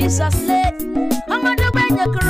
Jesus eh? le Amadu benye kurota kigwawo